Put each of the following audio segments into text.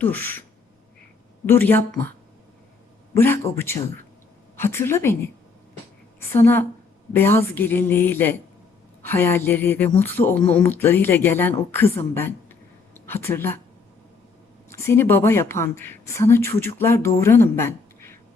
Dur. Dur yapma. Bırak o bıçağı. Hatırla beni. Sana beyaz gelinliğiyle, hayalleri ve mutlu olma umutlarıyla gelen o kızım ben. Hatırla. Seni baba yapan, sana çocuklar doğuranım ben.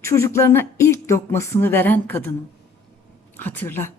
Çocuklarına ilk lokmasını veren kadınım. Hatırla.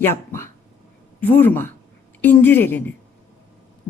Yapma. Vurma. İndir elini.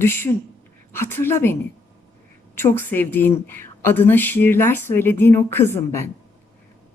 Düşün. Hatırla beni. Çok sevdiğin, adına şiirler söylediğin o kızım ben.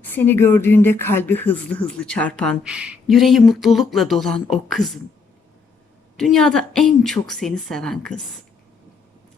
Seni gördüğünde kalbi hızlı hızlı çarpan, yüreği mutlulukla dolan o kızım. Dünyada en çok seni seven kız.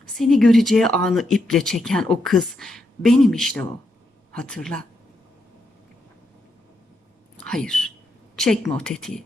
Seni göreceği anı iple çeken o kız benim işte o. Hatırla. Hayır, çekme o tetiği.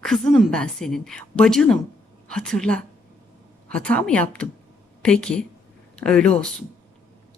Kızınım ben senin, bacınım. Hatırla. Hata mı yaptım? Peki, öyle olsun.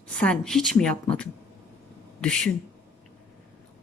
Sen hiç mi yapmadın? Düşün.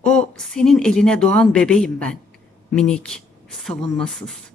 O senin eline doğan bebeğim ben. Minik, savunmasız.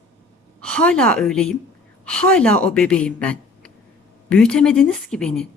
Hala öyleyim. Hala o bebeğim ben. Büyütemediniz ki beni.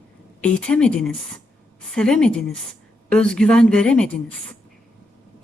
Eğitemediniz. Sevemediniz. Özgüven veremediniz.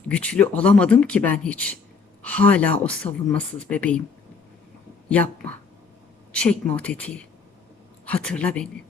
Güçlü olamadım ki ben hiç. Hala o savunmasız bebeğim. Yapma. Çekme o tetiği. Hatırla beni.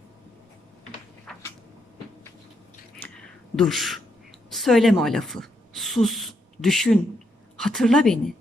Dur. Söyleme o lafı. Sus. Düşün. Hatırla beni.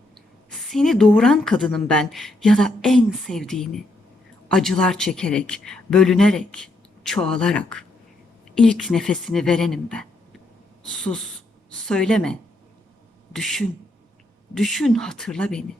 Seni doğuran kadınım ben ya da en sevdiğini. Acılar çekerek, bölünerek, çoğalarak. ilk nefesini verenim ben. Sus. Söyleme. Düşün. Düşün hatırla beni.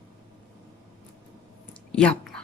Yapma.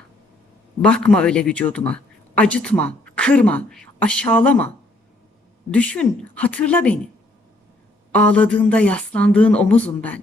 Bakma öyle vücuduma. Acıtma, kırma, aşağılama. Düşün, hatırla beni. Ağladığında yaslandığın omuzum ben.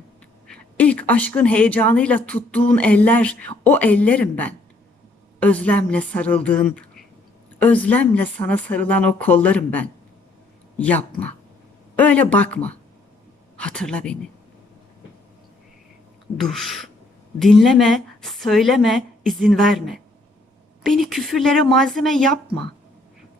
İlk aşkın heyecanıyla tuttuğun eller, o ellerim ben. Özlemle sarıldığın, özlemle sana sarılan o kollarım ben. Yapma. Öyle bakma. Hatırla beni. Dur. Dinleme, söyleme, izin verme. Beni küfürlere malzeme yapma.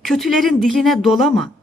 Kötülerin diline dolama.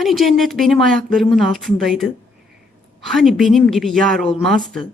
Hani cennet benim ayaklarımın altındaydı? Hani benim gibi yar olmazdı?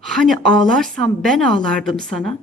Hani ağlarsam ben ağlardım sana?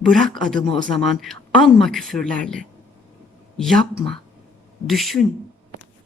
Bırak adımı o zaman, anma küfürlerle. Yapma, düşün,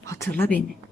hatırla beni.''